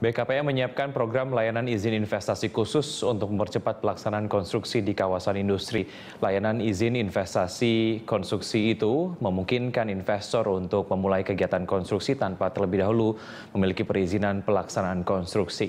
BKPM menyiapkan program layanan izin investasi khusus untuk mempercepat pelaksanaan konstruksi di kawasan industri. Layanan izin investasi konstruksi itu memungkinkan investor untuk memulai kegiatan konstruksi tanpa terlebih dahulu memiliki perizinan pelaksanaan konstruksi.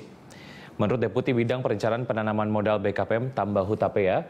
Menurut Deputi Bidang Perencanaan Penanaman Modal BKPM Tambah Hutapea,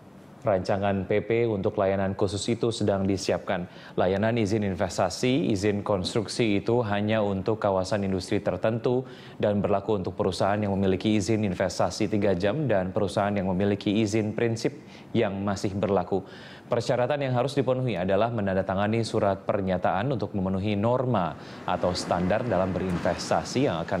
Rancangan PP untuk layanan khusus itu sedang disiapkan. Layanan izin investasi, izin konstruksi itu hanya untuk kawasan industri tertentu dan berlaku untuk perusahaan yang memiliki izin investasi 3 jam dan perusahaan yang memiliki izin prinsip yang masih berlaku. Persyaratan yang harus dipenuhi adalah menandatangani surat pernyataan untuk memenuhi norma atau standar dalam berinvestasi yang akan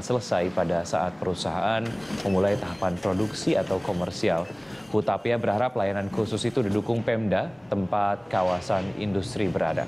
selesai pada saat perusahaan memulai tahapan produksi atau komersial. Hutapia berharap layanan khusus itu didukung Pemda, tempat kawasan industri berada.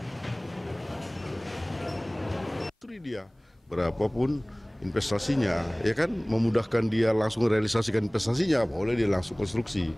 dia berapapun investasinya ya kan? Memudahkan dia langsung realisasikan investasinya boleh dia langsung konstruksi.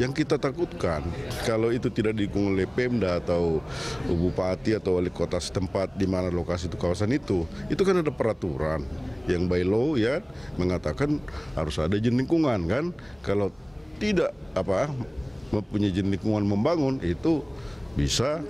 Yang kita takutkan kalau itu tidak didukung oleh Pemda atau bupati atau wali kota setempat di mana lokasi itu kawasan itu itu kan ada peraturan yang by law ya mengatakan harus ada izin lingkungan kan? Kalau tidak apa mempunyai izin lingkungan membangun itu bisa.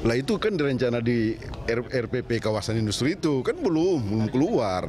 Lah itu kan direncana di RPP kawasan industri itu. Kan belum belum keluar.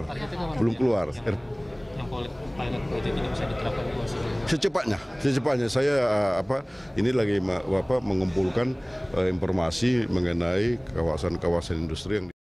Belum keluar. Secepatnya secepatnya. Saya apa ini lagi apa mengumpulkan informasi mengenai kawasan-kawasan industri yang